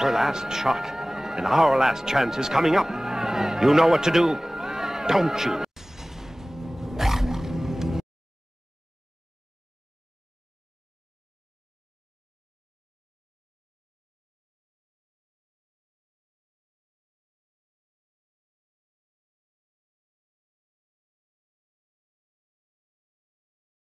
Her last shot, and our last chance is coming up. You know what to do, don't you?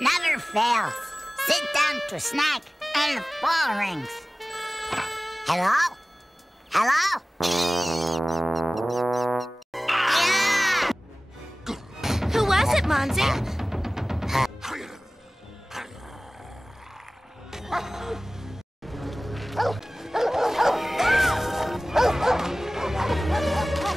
Never fails. Sit down to snack and phone rings. Hello? Hello? Yeah! Who was it, Monzy?